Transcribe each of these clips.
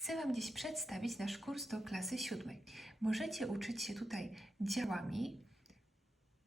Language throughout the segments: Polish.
Chcę Wam dziś przedstawić nasz kurs do klasy siódmej. Możecie uczyć się tutaj działami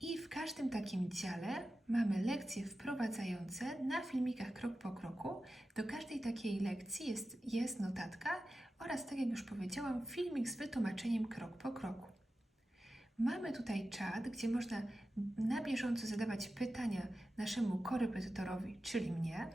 i w każdym takim dziale mamy lekcje wprowadzające na filmikach krok po kroku. Do każdej takiej lekcji jest, jest notatka oraz, tak jak już powiedziałam, filmik z wytłumaczeniem krok po kroku. Mamy tutaj czat, gdzie można na bieżąco zadawać pytania naszemu korepetytorowi, czyli mnie.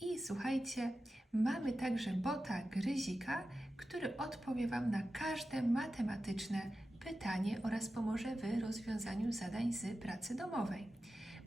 I słuchajcie, mamy także bota Gryzika, który odpowie Wam na każde matematyczne pytanie oraz pomoże w rozwiązaniu zadań z pracy domowej.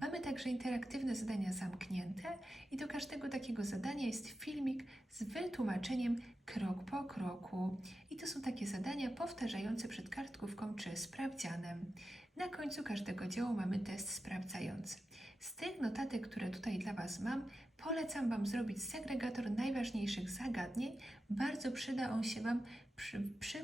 Mamy także interaktywne zadania zamknięte i do każdego takiego zadania jest filmik z wytłumaczeniem krok po kroku. I to są takie zadania powtarzające przed kartkówką czy sprawdzianem. Na końcu każdego działu mamy test sprawdzający. Z tych notatek, które tutaj dla Was mam, polecam Wam zrobić segregator najważniejszych zagadnień. Bardzo przyda on się Wam przy, przy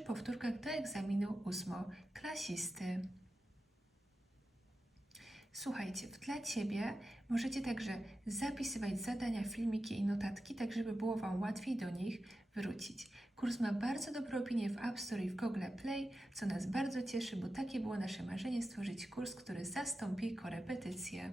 powtórkach do egzaminu ósmoklasisty. Słuchajcie, dla Ciebie możecie także zapisywać zadania, filmiki i notatki, tak żeby było Wam łatwiej do nich wrócić. Kurs ma bardzo dobre opinie w App Store i w Google Play, co nas bardzo cieszy, bo takie było nasze marzenie stworzyć kurs, który zastąpi korepetycję.